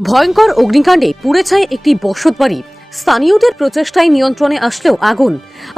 ভয়ঙ্কর অগ্নিকাণ্ডে পুড়ে ছায় একটি বসত বাড়ি। স্থানীয়দের প্রচেষ্টায় নিয়ন্ত্রণে আসলেও আগুন।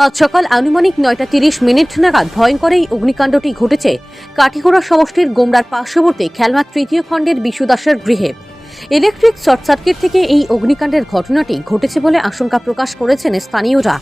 আজ সকাল আনুমানিক নয়টা তিরিশ মিনিট নাগাদ ভয়ঙ্কর এই অগ্নিকাণ্ডটি ঘটেছে কাঠিগোড়া সমষ্টির গোমরার পার্শ্ববর্তী খেলনা তৃতীয় খণ্ডের বিশু দাসের গৃহে। ইলেকট্রিক শর্ট সার্কিট থেকে এই অগ্নিকাণ্ডের ঘটনাটি ঘটেছে বলে আশঙ্কা প্রকাশ করেছেন স্থানীয়রা।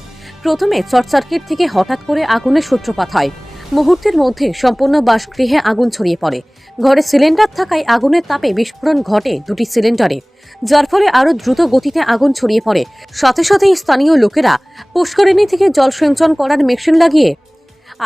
প্রথমে শর্ট সার্কিট থেকে হঠাৎ করে আগুনের সূত্রপাত হয়। মুহূর্তের মধ্যে সম্পূর্ণ বাসগৃহে আগুন ছড়িয়ে পড়ে। ঘরে সিলিন্ডার থাকায় আগুনের তাপে বিস্ফোরণ ঘটে দুটি সিলিন্ডারে, যার ফলে আরও দ্রুত গতিতে আগুন ছড়িয়ে পড়ে। সাথে সাথেই স্থানীয় লোকেরা পুষ্করিণী থেকে জল সিঞ্চন করার মেশিন লাগিয়ে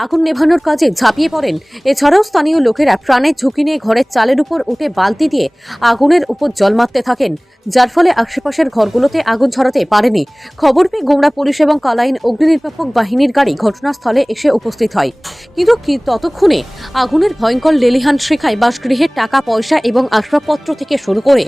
আগুন নেভানোর কাজে ঝাঁপিয়ে পড়েন। এছাড়াও স্থানীয় লোকেরা প্রাণের ঝুঁকি নিয়ে ঘরের চালের উপর উঠে বালতি দিয়ে আগুনের উপর জল মারতে থাকেন। যার ফলে আশেপাশের ঘরগুলোতে আগুন ছড়াতে পারেনি। খবর পেয়ে গোমরা পুলিশ এবং কালাইন অগ্নি নির্বাপক বাহিনীর গাড়ি ঘটনাস্থলে এসে উপস্থিত হয়। কিন্তু কি ততক্ষণে আগুনের ভয়ঙ্কর লেলিহান শেখায় বাসগৃহের টাকা, পয়সা এবং আসবাবপত্র থেকে শুরু করে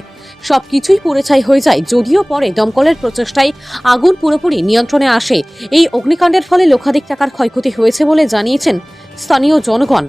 সবকিছুই পুড়ে ছাই হয়ে যায়। যদিও পরে দমকলের প্রচেষ্টায় আগুন পুরোপুরি নিয়ন্ত্রণে আসে, এই অগ্নিকাণ্ডের ফলে লক্ষাধিক টাকার ক্ষয়ক্ষতি হয়েছে বলে জানিয়েছেন স্থানীয় জনগণ।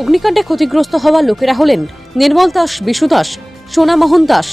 অগ্নিকাণ্ডে ক্ষতিগ্রস্ত হওয়া লোকেরা হলেন নির্মল দাস, বিশু দাস সোনামোহন দাস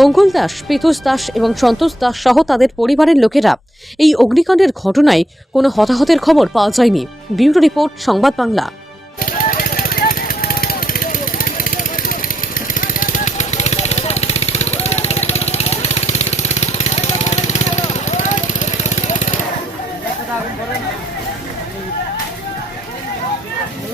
মঙ্গল দাস, পীতুষ দাস এবং সন্তোষ দাস সহ তাদের পরিবারের লোকেরা এই অগ্নিকাণ্ডের ঘটনায় কোনো হতাহতের খবর পাওয়া যায়নি। ব্যুরো রিপোর্ট, সংবাদ বাংলা।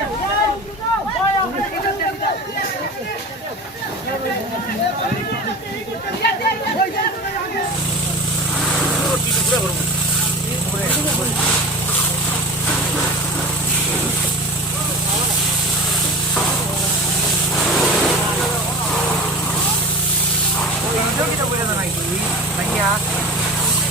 দাস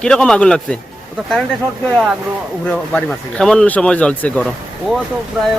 কীরকম আগুন লাগছে? তো কারেন্টে শর্ট করে আগুন উপরে বাড়ি মারছে কেমন সময় জ্বলছে গরম ও তো প্রায়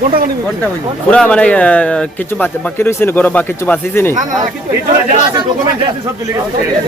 ঘণ্টা ঘণ্টা পুরা মানে কিছু বাচ- বাকি রয়েছে নি গরম বা কিছু বাঁচিছে নি ডকুমেন্ট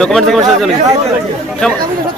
ডকুমেন্ট সব চলে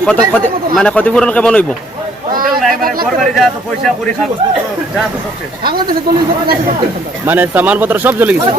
কত ক্ষতি মানে ক্ষতিপূরণ কেমন হইব মানে সামান পত্র সব চলে গেছে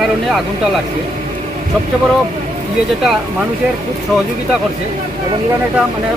কারণে আগুনটা লাগছে সবচেয়ে বড় ইয়ে যেটা, মানুষের খুব সহযোগিতা করছে এবং এখানে একটা মানে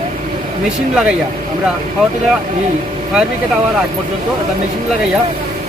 মেশিন লাগাইয়া আমরা হাওয়াটিলা এই ফায়ার ব্রিগেড আওয়ার আগ পর্যন্ত একটা মেশিন লাগাইয়া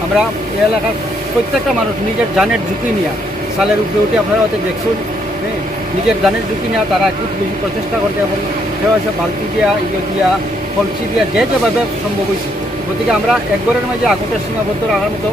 আমরা এই এলাকার প্রত্যেকটা মানুষ নিজের জানের ঝুঁকি নিয়ে, সালের উপরে উঠে আপনারা হয়তো দেখছেন হ্যাঁ নিজের জানের ঝুঁকি নিয়ে তারা খুব বেশি প্রচেষ্টা করছে এবং কেউ এসে বালতি দিয়া ইয়ে দিয়া, কলসি দিয়া যে যেভাবে সম্ভব হয়েছে গতিকে আমরা একবারের মাঝে আগুনটা সীমাবদ্ধ রাখার মতো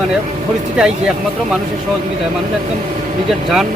মানে পরিস্থিতি আইছে একমাত্র মানুষের সহযোগিতায়। মানুষ একদম নিজের যান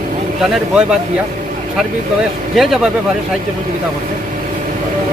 যানের ভয় বাদ দিয়া সার্বিকভাবে যে যেভাবে পারে সাহায্য সহযোগিতা করছে।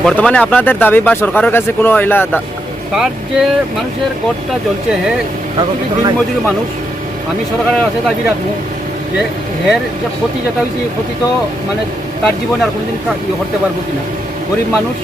বর্তমানে আপনাদের দাবি বা সরকারের কাছে কোনো এলা তার যে মানুষের গড়টা চলছে হে দিনমজুরি মানুষ আমি সরকারের কাছে দাবি রাখব যে হের যে ক্ষতি যেটা হয়েছে এই ক্ষতি তো মানে তার জীবনে আর কোনোদিন করতে পারব কিনা। গরিব মানুষ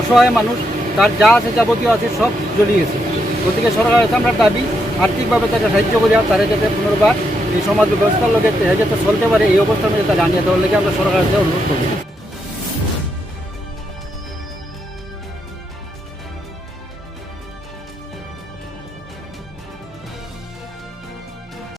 অসহায় মানুষ তার যা আছে যাবতীয় আছে সব জ্বলিয়েছে। গতিকে সরকারের কাছে আমরা দাবি, আর্থিকভাবে তাকে সাহায্য করিয়া তারা যাতে পুনর্বার এই সমাজ ব্যবস্থার লোকের যাতে চলতে পারে এই অবস্থার মধ্যে তা জানিয়ে দেওয়ার লেগে আমরা সরকারের অনুরোধ করি